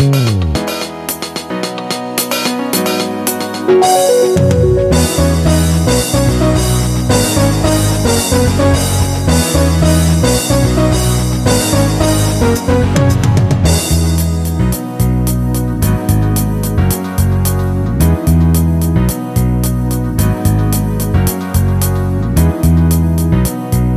oh